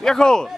Jako!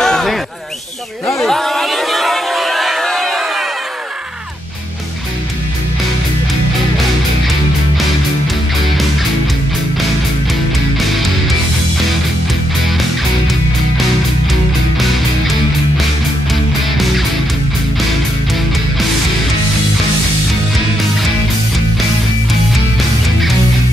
Desenha.